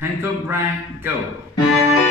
Hanko Brand, go.